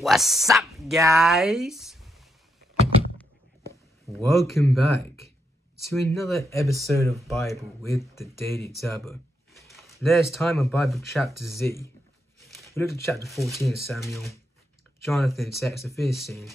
What's up, guys? Welcome back to another episode of Bible with the Daily Dabber. Last time on Bible chapter Z, we looked at chapter 14 of Samuel. Jonathan sets the first scene.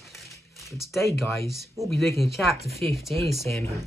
But today, guys, we'll be looking at chapter 15 of Samuel.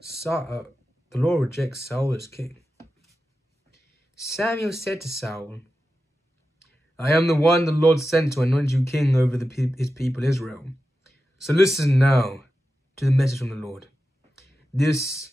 So, uh, the Lord rejects Saul as king. Samuel said to Saul, I am the one the Lord sent to anoint you king over the pe his people Israel. So listen now to the message from the Lord. This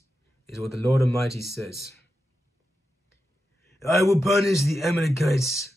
is what the Lord Almighty says. I will punish the Amalekites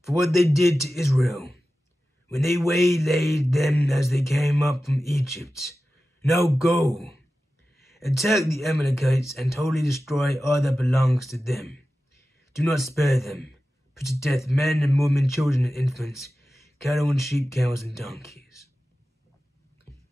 for what they did to Israel when they waylaid them as they came up from Egypt. Now go, attack the Amalekites and totally destroy all that belongs to them. Do not spare them put to death men and women, children and infants, cattle and sheep, camels and donkeys.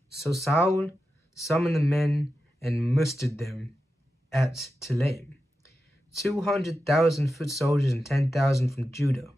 So Saul summoned the men and mustered them at Telaim, 200,000 foot soldiers and 10,000 from Judah.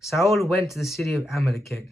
Saul went to the city of Amalekah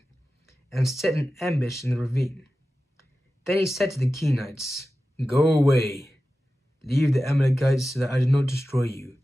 and set an ambush in the ravine. Then he said to the Kenites, Go away, leave the Amalekites so that I do not destroy you.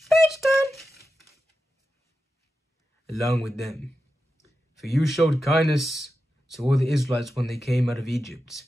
Bitch done along with them. For you showed kindness to all the Israelites when they came out of Egypt.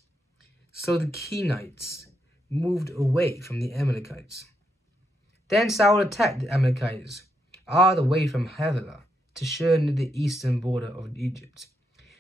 So the Kenites moved away from the Amalekites. Then Saul attacked the Amalekites all the way from Havilah to Shur near the eastern border of Egypt.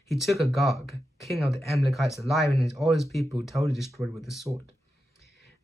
He took Agag, king of the Amalekites, alive and all his people totally destroyed with the sword.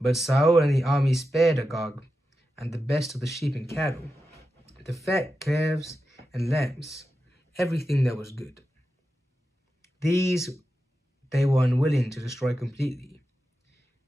But Saul and the army spared Agag and the best of the sheep and cattle, the fat calves and lambs, everything that was good. These they were unwilling to destroy completely,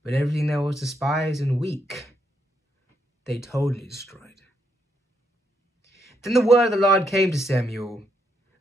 but everything that was despised and weak, they totally destroyed. Then the word of the Lord came to Samuel.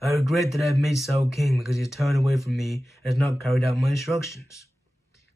I regret that I have made Saul king because he has turned away from me and has not carried out my instructions.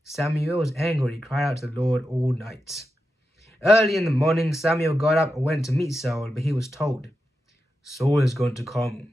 Samuel was angry. He cried out to the Lord all night. Early in the morning, Samuel got up and went to meet Saul, but he was told, Saul has gone to Carmel.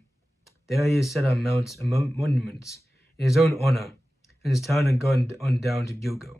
There he has set up mounts and monuments in his own honor, and has turned and gone on down to Gilgal.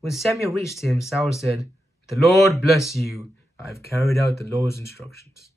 When Samuel reached him, Saul said, The Lord bless you. I have carried out the Lord's instructions.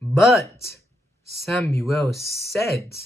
But Samuel said,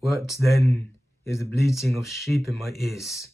What then is the bleating of sheep in my ears?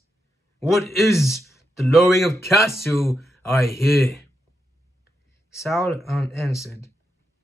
What is the lowing of cattle I hear? Saul answered,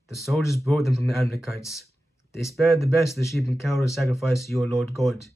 The soldiers brought them from the Amalekites. They spared the best of the sheep and cattle to sacrifice to your Lord God,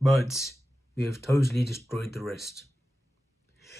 but we have totally destroyed the rest.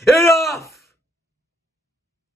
Enough!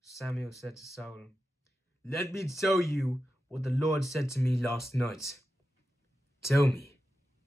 Samuel said to Saul, Let me tell you what the Lord said to me last night. Tell me,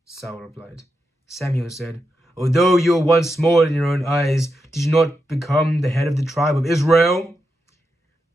Saul replied. Samuel said, Although you were once small in your own eyes, did you not become the head of the tribe of Israel?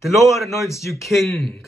The Lord anoints you king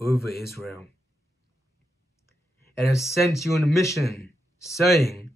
over Israel and has sent you on a mission, saying,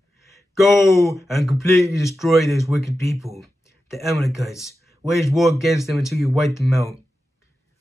Go and completely destroy those wicked people, the Amalekites. Wage war against them until you wipe them out.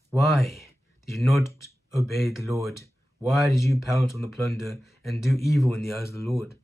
Why did you not obey the Lord? Why did you pounce on the plunder and do evil in the eyes of the Lord?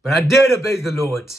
But I did obey the Lord,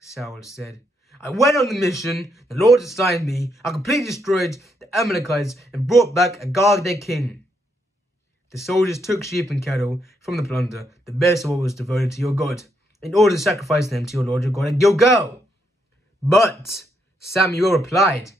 Saul said. I went on the mission the Lord assigned me. I completely destroyed the Amalekites and brought back Agag their king. The soldiers took sheep and cattle from the plunder, the best of what was devoted to your God, in order to sacrifice them to your Lord your God at Gilgal. But Samuel replied,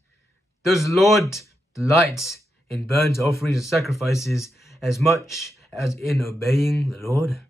Does the Lord delight in burnt offerings and sacrifices as much as in obeying the Lord?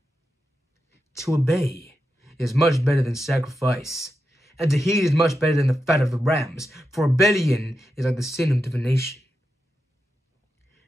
To obey is much better than sacrifice and to heed is much better than the fat of the rams, for rebellion is like the sin of divination,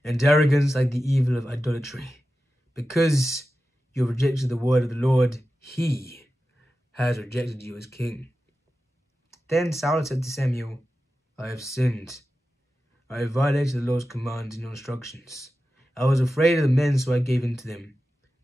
and arrogance like the evil of idolatry. Because you have rejected the word of the Lord, he has rejected you as king. Then Saul said to Samuel, I have sinned. I have violated the Lord's commands and your instructions. I was afraid of the men, so I gave in to them.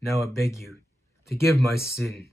Now I beg you, forgive my sin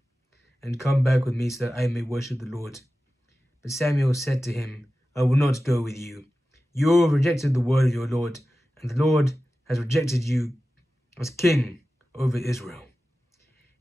and come back with me so that I may worship the Lord. But Samuel said to him, I will not go with you. You have rejected the word of your Lord, and the Lord has rejected you as king over Israel.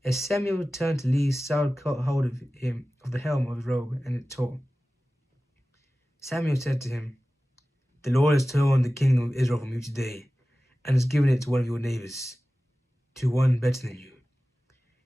As Samuel turned to leave, Saul caught hold of him of the helm of his robe, and it tore. Samuel said to him, The Lord has torn the kingdom of Israel from you today, and has given it to one of your neighbors, to one better than you.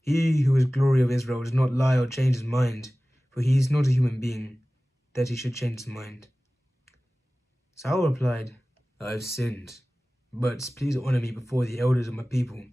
He who is glory of Israel does not lie or change his mind, for he is not a human being, that he should change his mind. Saul replied, I have sinned, but please honor me before the elders of my people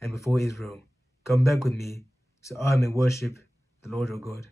and before Israel. Come back with me, so I may worship the Lord your God.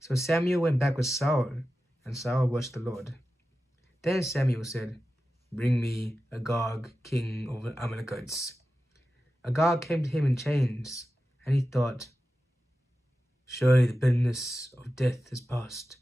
So Samuel went back with Saul, and Saul worshipped the Lord. Then Samuel said, Bring me Agag, king of the Amalekites. Agag came to him in chains, and he thought, Surely the bitterness of death is past.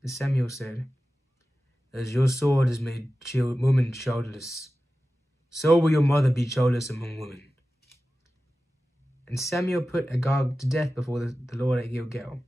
And Samuel said, As your sword has made women childless, so will your mother be childless among women. And Samuel put Agag to death before the, the Lord at Gilgal.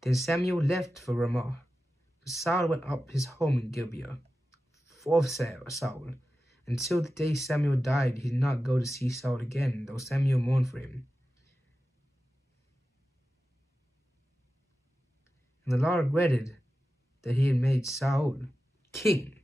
Then Samuel left for Ramah. But Saul went up his home in Gibeah, for Saul. Until the day Samuel died, he did not go to see Saul again, though Samuel mourned for him. and the Lord regretted that he had made Saul king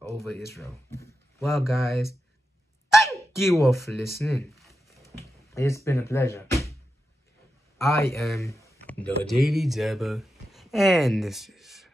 over Israel. Well, guys, thank you all for listening. It's been a pleasure. I am the Daily Dabber, and this is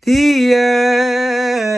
the end.